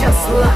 just love.